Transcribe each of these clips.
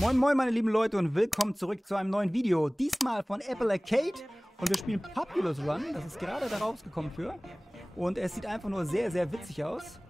Moin moin meine lieben Leute und willkommen zurück zu einem neuen Video. Diesmal von Apple Arcade und wir spielen Populous Run. Das ist gerade da rausgekommen für. Und es sieht einfach nur sehr, sehr witzig aus.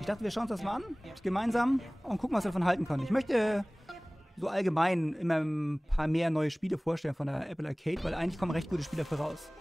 Ich dachte, wir schauen uns das mal an, gemeinsam und gucken, was wir davon halten können. Ich möchte so allgemein immer ein paar mehr neue Spiele vorstellen von der Apple Arcade, weil eigentlich kommen recht gute Spiele dafür raus.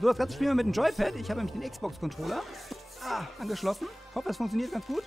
So, das Ganze spielen wir mit dem Joypad. Ich habe nämlich den Xbox-Controller ah, angeschlossen. Ich hoffe, es funktioniert ganz gut.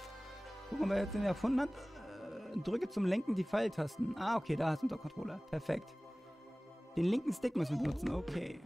Gucken, wer jetzt den erfunden hat. Drücke zum Lenken die Pfeiltasten. Ah, okay, da ist unser Controller. Perfekt. Den linken Stick müssen wir benutzen. Okay.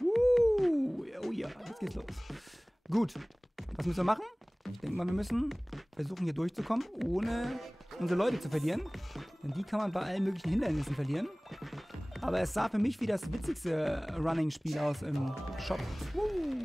Uh, oh ja, jetzt geht's los. Gut. Was müssen wir machen? Ich denke mal, wir müssen versuchen, hier durchzukommen, ohne unsere Leute zu verlieren. Denn die kann man bei allen möglichen Hindernissen verlieren. Aber es sah für mich wie das witzigste Running-Spiel aus im Shop. Uh.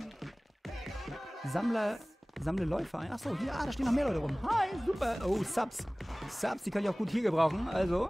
Sammler, sammle Läufer ein. Achso, hier, ah, da stehen noch mehr Leute rum. Hi, super. Oh, Subs. Subs, die kann ich auch gut hier gebrauchen. Also,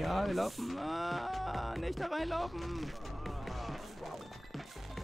ja, wir laufen. Ah, nicht da reinlaufen.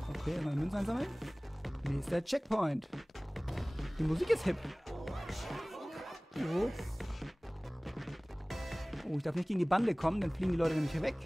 Okay, mal Münzen einsammeln. Nächster Checkpoint. Die Musik ist hip. So. Oh, ich darf nicht gegen die Bande kommen, dann fliegen die Leute nämlich hier weg.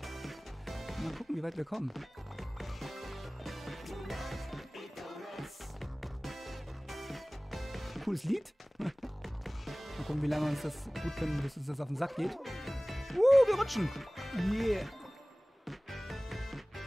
Mal gucken, wie weit wir kommen. Cooles Lied. Mal gucken, wie lange uns das gut finden, bis uns das auf den Sack geht. Uh, wir rutschen. Yeah.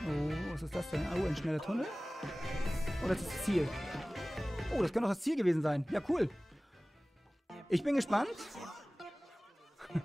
Oh, was ist das denn? Oh, ein schneller Tunnel. Oh, das ist das Ziel. Oh, das könnte doch das Ziel gewesen sein. Ja, cool. Ich bin gespannt.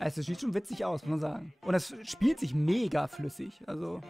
Also, es sieht schon witzig aus, muss man sagen. Und es spielt sich mega flüssig. Also,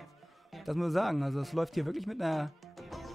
das muss man sagen. Also, es läuft hier wirklich mit einer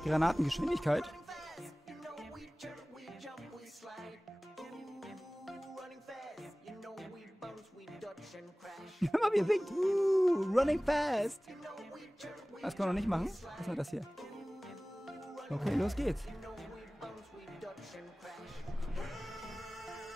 Granatengeschwindigkeit. Hör mal, wie er singt. Uh, running fast. Das können wir noch nicht machen. Was ist das hier? Okay, los geht's.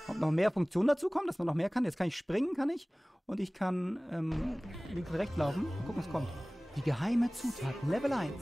Ob noch mehr Funktionen dazu kommen, dass man noch mehr kann. Jetzt kann ich springen, kann ich. Und ich kann ähm, links und rechts laufen. Mal gucken, was kommt. Die geheime Zutat. Level 1.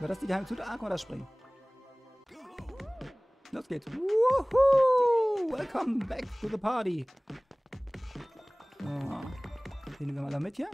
War das die geheime Zutat? Ah, kann man das springen. Los geht's. Woohoo! Welcome back to the party. So. Den nehmen wir mal da mit hier.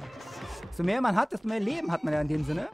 Desto mehr man hat, desto mehr Leben hat man ja in dem Sinne.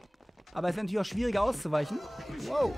Aber es ist natürlich auch schwieriger auszuweichen. Wow.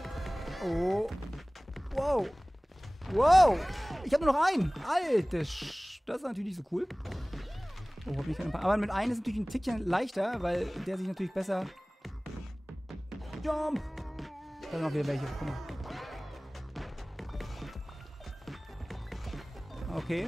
Oh. Wow. Wow. Ich habe nur noch einen. Alter. Sch das ist natürlich nicht so cool. Oh, hab ich ein paar. Aber mit einem ist natürlich ein Tickchen leichter, weil der sich natürlich besser... Jump. Da sind noch wieder welche. Guck mal. Okay.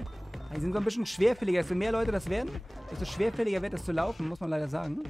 Die sind so ein bisschen schwerfälliger. Desto mehr Leute das werden, desto schwerfälliger wird es zu laufen, muss man leider sagen.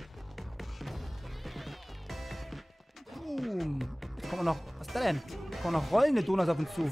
Boom. Jetzt kommen noch... Was ist da denn? kommen noch rollende Donuts auf uns zu.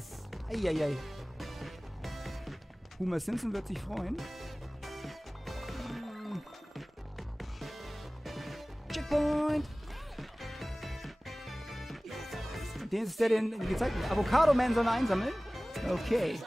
Eieiei. Homer Simpson wird sich freuen. Checkpoint! Den ist der, den gezeigt hat. Avocado Man soll er einsammeln. Okay.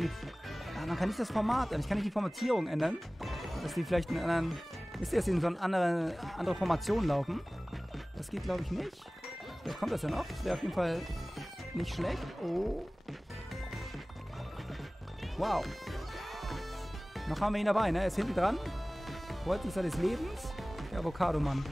Die, ah, man kann nicht das Format ändern. Ich kann nicht die Formatierung ändern. Dass die vielleicht einen anderen ist erst in so eine andere, andere Formation laufen. Das geht, glaube ich, nicht. Vielleicht kommt das ja noch. Das wäre auf jeden Fall nicht schlecht. Oh. Wow. Noch haben wir ihn dabei, ne? Er ist hinten dran. Freut sich seines Lebens. Der Avocado-Mann.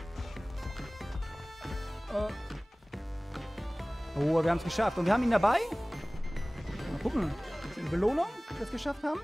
Äh. Oh, wir haben es geschafft. Und wir haben ihn dabei. Mal gucken. Belohnung, dass wir es geschafft haben.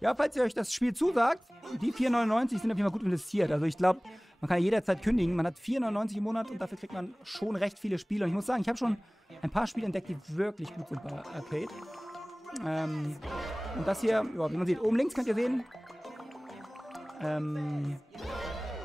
Ja, falls ihr euch das Spiel zusagt, die 4,99 sind auf jeden Fall gut investiert. Also ich glaube, man kann jederzeit kündigen. Man hat 4,99 im Monat und dafür kriegt man schon recht viele Spiele. Und ich muss sagen, ich habe schon ein paar Spiele entdeckt, die wirklich gut sind bei Arcade. Ähm, und das hier, ja, wie man sieht, oben links könnt ihr sehen, ähm,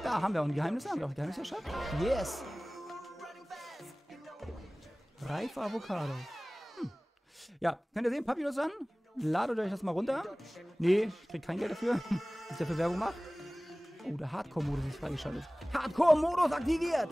da haben wir auch ein Geheimnis. Haben wir auch ein Geheimnis geschafft? Yes! Reife Avocado. Ja, könnt ihr sehen, Papyrus an. Ladet euch das mal runter. Nee, ich krieg kein Geld dafür, dass der für Werbung macht. Oh, der Hardcore-Modus ist freigeschaltet. Hardcore-Modus aktiviert!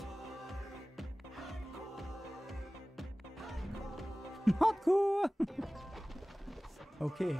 Hardcore! okay.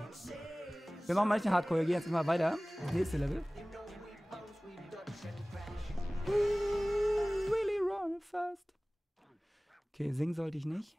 Wir machen den Hardcore, wir gehen jetzt immer weiter. Das nächste Level. Really run fast. Okay, singen sollte ich nicht.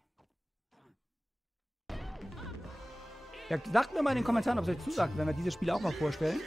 Ja, sagt mir mal in den Kommentaren, ob es euch zusagt, wenn wir diese Spiele auch mal vorstellen.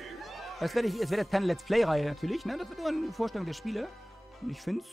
Es wird, es jetzt keine Let's Play-Reihe natürlich, ne? Das wird nur eine Vorstellung der Spiele. Und ich finde es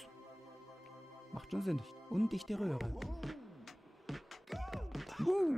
macht schon Sinn. Undichte Röhre. Uh.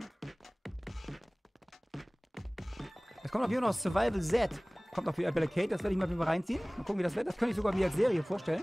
Es kommt auf jeden Fall noch Survival Z. Kommt noch für Kate, das werde ich mal reinziehen. Mal gucken, wie das wird. Das könnte ich sogar mir als Serie vorstellen.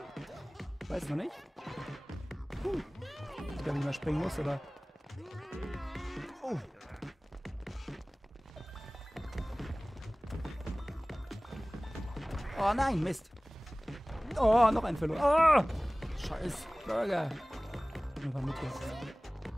Weiß noch nicht. Uh. Ich glaube, wie man springen muss, oder? Oh nein, Mist. Oh, noch ein verloren. Oh, scheiß Burger.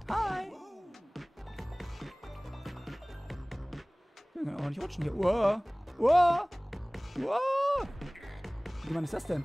Hi. Wir können auch nicht rutschen hier. Wow. Wow. Wow. Wie man ist das denn?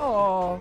Oh.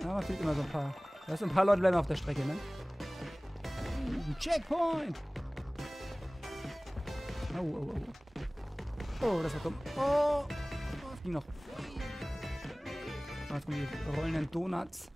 Ja, man fehlt immer so ein paar. Da sind ein paar Leute bleiben auf der Strecke, ne? Checkpoint. Oh, oh, oh. Oh, das war dumm. Oh, das ging noch. Jetzt kommen die rollenden Donuts.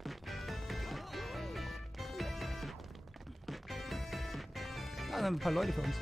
Da sind ein paar Leute für uns.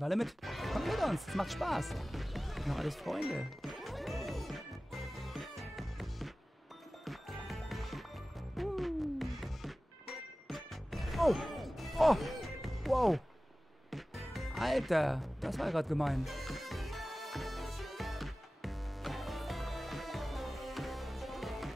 Alle mit. Kommt mit uns. Es macht Spaß. Noch alles Freunde. Oh. Oh. Wow. Alter. Das war gerade gemein.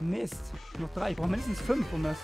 Mist. Noch drei. Ich brauche mindestens fünf, um das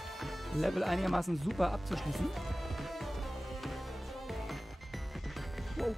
Level einigermaßen super abzuschließen. Wow.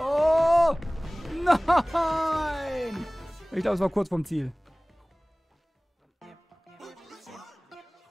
Oh! Nein! Ich glaube, es war kurz vom Ziel.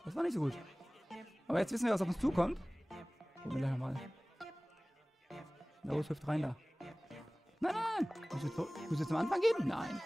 Das war nicht so gut. Aber jetzt wissen wir, was auf uns zukommt. Gucken wir gleich mal. Los, hüpft rein da. Nein, nein. Muss ich, muss ich zum Anfang geben? Nein.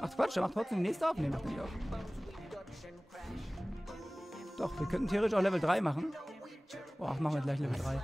Ach Quatsch, der macht trotzdem die nächste aufnehmen. Macht nicht auf. Doch, wir könnten theoretisch auch Level 3 machen. Boah, machen wir gleich Level 3.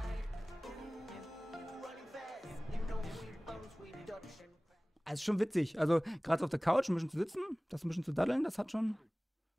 Also schon witzig. Also gerade auf der Couch ein bisschen zu sitzen, das ein bisschen zu daddeln, das hat schon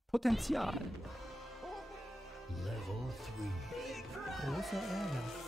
Potenzial. Level 3. Großer Ärger.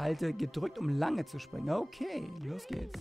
Halte gedrückt, um lange zu springen. Okay, los geht's.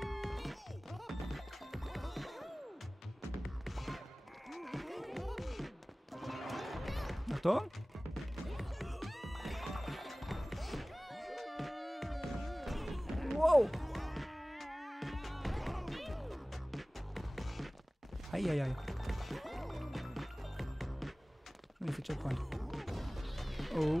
Oh.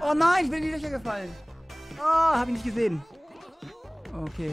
Oh nein, ich bin in die Löcher gefallen. Ah, oh, hab ich nicht gesehen. Okay.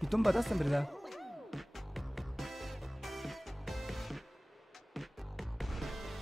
Wie dumm war das denn bitte da?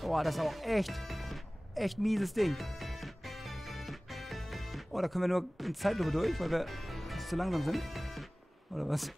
Oh, das ist auch echt, echt mieses Ding. Oh, da können wir nur in Zeitlupe durch, weil wir zu langsam sind. Oder was?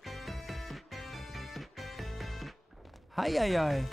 Heieiei.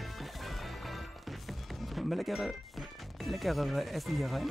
Wir leckere, leckerere Essen hier rein.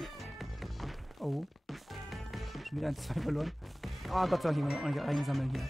Oh. Schon wieder ein, zwei verloren. Ah, oh, Gott sei Dank, ich noch einsammeln hier.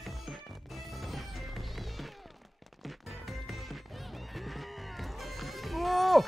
Oh!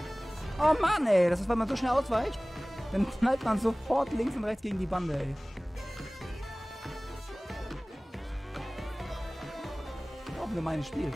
Oh Mann, ey. Das ist, weil man so schnell ausweicht. Dann knallt man sofort links und rechts gegen die Bande, ey. Auch ein gemeines Spiel.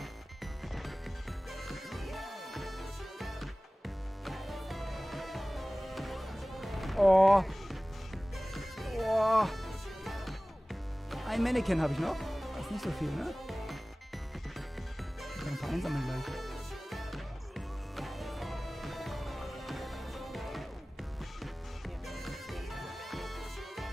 Oh. Oh. Ein Mannequin habe ich noch. Das ist nicht so viel, ne? Ich kann ein paar einsammeln gleich.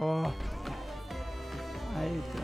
Oh. Alter.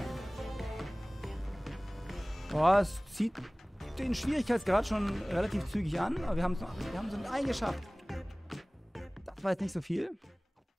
Oh, es zieht den Schwierigkeitsgrad schon relativ zügig an, aber wir haben es wir haben es eingeschafft. Das war jetzt nicht so viel.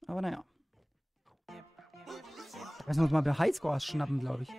Aber naja. Da müssen wir uns mal bei Highscores schnappen, glaube ich.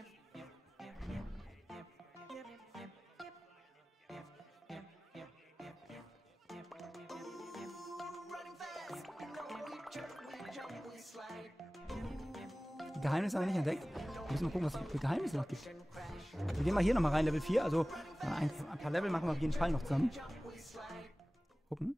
Geheimnisse haben wir nicht entdeckt. Wir müssen mal gucken, was es für Geheimnisse noch gibt. Wir gehen mal hier nochmal rein, Level 4. Also ein, ein, paar Level machen wir auf jeden Fall noch zusammen. Gucken.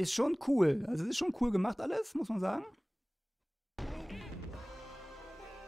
Ist schon cool. Also es ist schon cool gemacht alles, muss man sagen.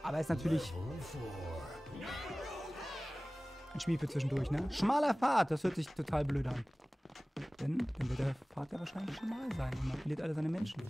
Aber ist natürlich ein Spiel für zwischendurch, ne? Schmaler Pfad, das hört sich total blöd an. Denn dann wird der Pfad ja wahrscheinlich schmal sein und man verliert alle seine Menschen.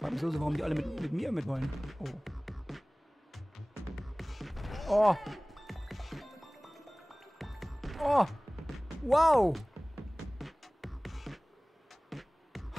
Frag mich so, warum die alle mit, mit mir mit wollen. Oh. Oh. Oh. Wow.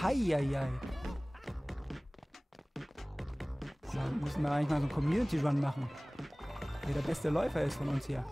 Heieiei. Da müssen wir eigentlich mal so einen Community-Run machen. Wer der beste Läufer ist von uns hier.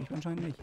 Ich anscheinend nicht.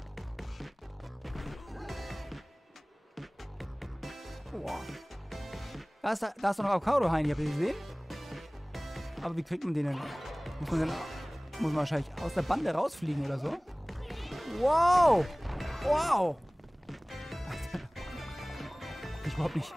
Boah. Da ist, da, da ist doch noch Avocado-Heini, habt ihr gesehen? Aber wie kriegt man den denn? Muss man denn muss man wahrscheinlich aus der Bande rausfliegen oder so? Wow! Wow! Ich überhaupt nicht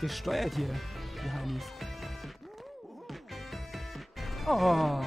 gesteuert hier, die Heinis. Oh!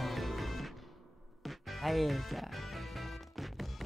Alter.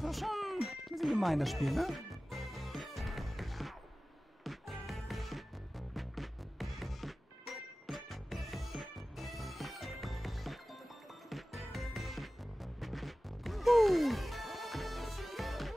Das ist schon ein bisschen gemein, das Spiel, ne?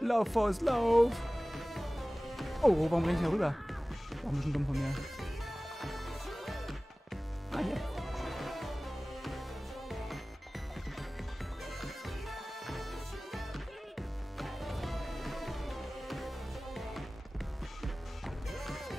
Lauf, Faust, lauf! Oh, warum bin ich da rüber? War ein bisschen dumm von mir. Ah, hier.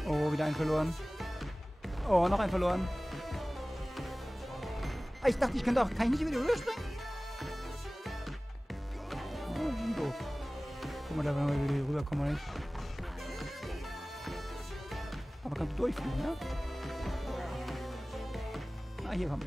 Oh, wieder einen verloren. Oh, noch einen verloren. Ah, ich dachte, ich könnte auch... Kann ich nicht über die Guck mal, da wenn wir wieder rüberkommen oder nicht. Aber kannst du durchfliegen, ne? Ah, hier kommen.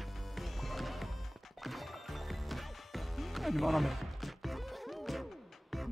Ja, nehmen wir auch noch mit.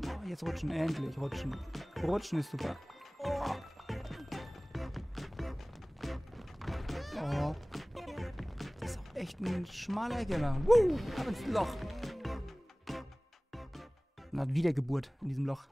Oh, jetzt rutschen, endlich rutschen. Rutschen ist super. Oh. Das ist auch echt ein schmaler Gamer. Woo! Ab ins Loch. Und hat Wiedergeburt in diesem Loch.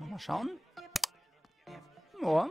Mal schauen. Ja.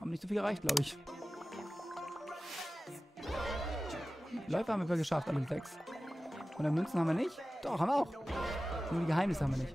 Haben nicht so viel gereicht, glaube ich. Läufer haben wir geschafft, alle sechs. Und der Münzen haben wir nicht? Doch, haben wir auch. Nur die Geheimnisse haben wir nicht.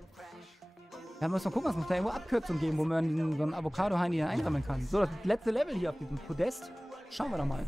Ja, müssen wir gucken, was muss da irgendwo Abkürzung geben, wo man so einen Avocado-Heini dann einsammeln kann. So, das letzte Level hier auf diesem Podest. Schauen wir doch mal.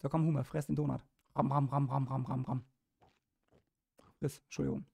So, komm, Hummer, fress den Donut. Ram, ram, ram, ram, ram, ram, ram. Friss, Entschuldigung.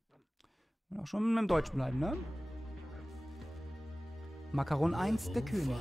Und auch schon dem Deutsch bleiben, ne? Makaron 1, der König.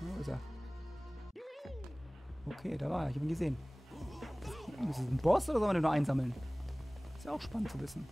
Wo ist er? Okay, da war er. Ich habe ihn gesehen. Ist es ein Boss oder soll man den nur einsammeln? Ist ja auch spannend zu wissen.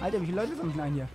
Alter, wie viele Leute sammeln ein hier?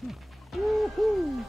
Hm.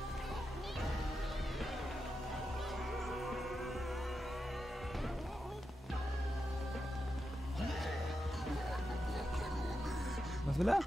Was will er?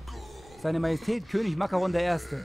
Seine Majestät König Makaron der Erste.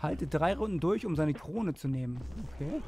Halte drei Runden durch, um seine Krone zu nehmen. Okay.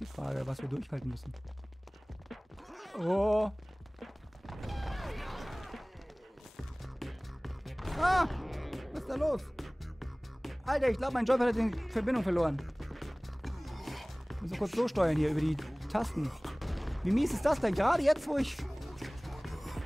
Die Frage, was wir durchhalten müssen. Oh. Ah! Was ist da los? Alter, ich glaube, mein Job hat die Verbindung verloren. Ich muss kurz so steuern hier über die Tasten. Wie mies ist das denn? Gerade jetzt, wo ich...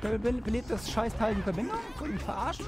Belebt das Scheißteil die Verbindung? Wollt mich verarscht?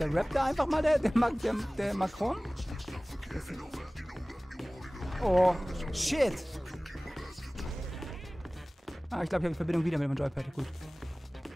Der rappt da einfach mal, der, der, der, der Macron. Oh, shit. Ah, ich glaube, ich habe die Verbindung wieder mit dem Joypad. Gut.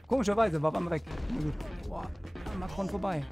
Komischerweise war einmal weg. Na gut. Boah, Macron vorbei.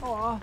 Oh.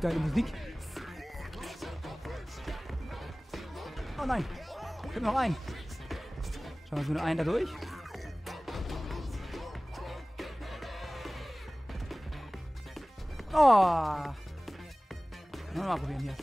Geile Musik. Oh nein. Ich hab noch einen. Schauen wir uns nur einen da durch. Oh. Mal probieren hier.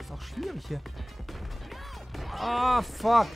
Ist auch schwierig hier. Ah, oh, fuck.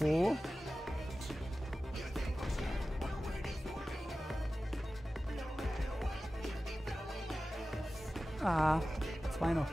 Wo? Ah, zwei noch.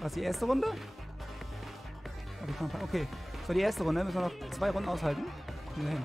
Was die erste Runde? Okay, das war die erste Runde. Müssen wir noch zwei Runden aushalten. Wir hin.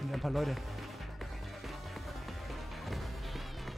Sind ein paar Leute.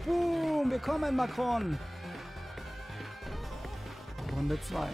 Boom, wir kommen, Macron. Runde 2.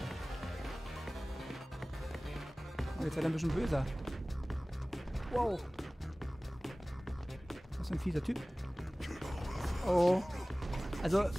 Oh, jetzt wird er ein bisschen böser. Wow. Was für ein fieser Typ. Oh. Also,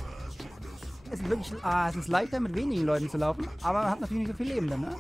es ist wirklich, ah, es ist leichter mit wenigen Leuten zu laufen, aber man hat natürlich nicht so viel Leben dann, ne?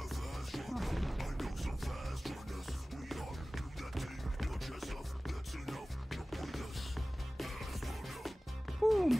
Boom.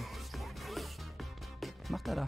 Was macht er da?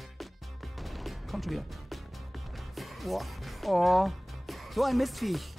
Kommt schon wieder. Oh, oh. So ein Mistviech.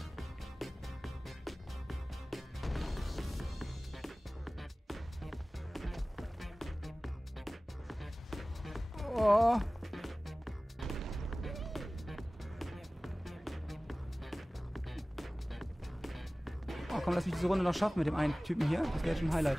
Diese Runde noch schaffen mit dem einen Typen hier. Das wäre schon ein Highlight.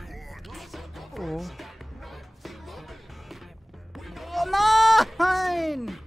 Oh. Oh nein!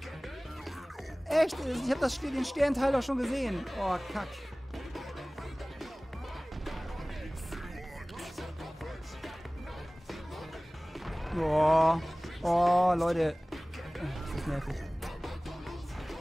Echt? Ich habe den Sternteil doch schon gesehen. Oh, kack. Boah. Oh, Leute. Das ist nervig.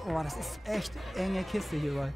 Oh, das ist echt enge Kiste hierbei.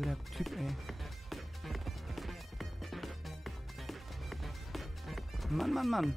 Also der Typ, ey. Mann, Mann, Mann.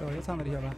So, jetzt haben wir dich aber.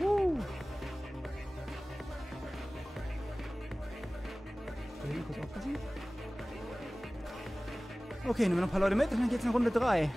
Uh. Okay, nehmen wir noch ein paar Leute mit und dann geht's in Runde 3.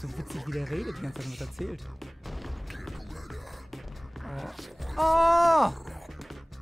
so witzig, wie der redet, die ganze Zeit was erzählt. Oh. oh!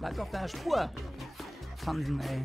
Bleib auf deiner Spur! Tansen, ey.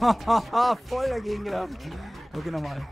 Voll dagegen gedacht. Okay, nochmal.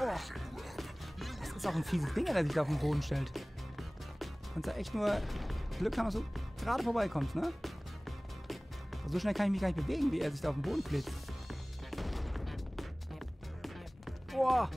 Oh. Das ist auch ein fieses Ding, der sich da auf den Boden stellt. Kannst du echt nur Glück haben, so gerade vorbeikommst, ne? So schnell kann ich mich gar nicht bewegen, wie er sich da auf den Boden flitzt. Boah!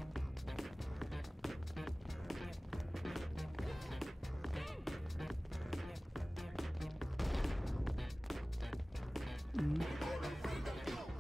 Mhm.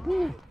Uh.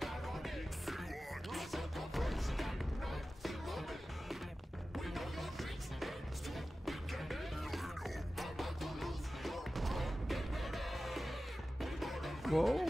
Wow.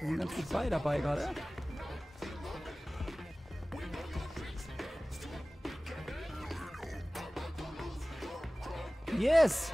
Wir sind ganz gut bei dabei gerade. Yes!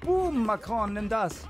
Boom, Macron, nimm das.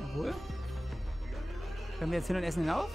Jawohl. Können wir jetzt hin und essen ihn auf?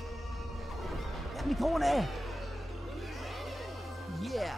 Wir haben die Krone! Yeah!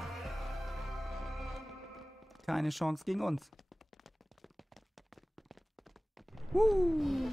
Keine Chance gegen uns. Uh.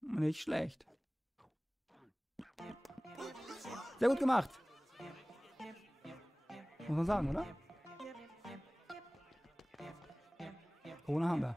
Nicht schlecht. Sehr gut gemacht. Muss man sagen, oder? Krone haben wir.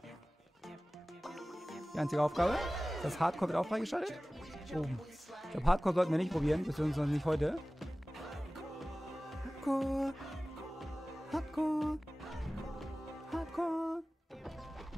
Die einzige Aufgabe. Das Hardcore wird auch freigeschaltet. Oben. Ich glaube, Hardcore sollten wir nicht probieren, beziehungsweise nicht heute. Hardcore. Hardcore.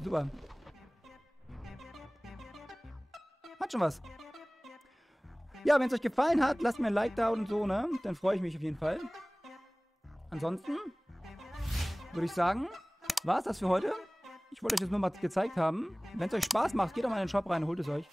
Super. Hat schon was. Ja, wenn es euch gefallen hat, lasst mir ein Like da und so, ne? Dann freue ich mich auf jeden Fall. Ansonsten würde ich sagen, war es das für heute. Ich wollte euch das nur mal gezeigt haben. Wenn es euch Spaß macht, geht doch mal in den Shop rein, holt es euch.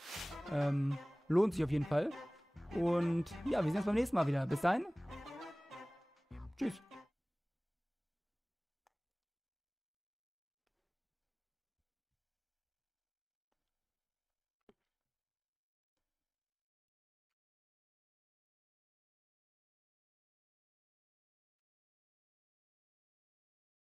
Ähm, lohnt sich auf jeden Fall. Und ja, wir sehen uns beim nächsten Mal wieder. Bis dahin. Tschüss.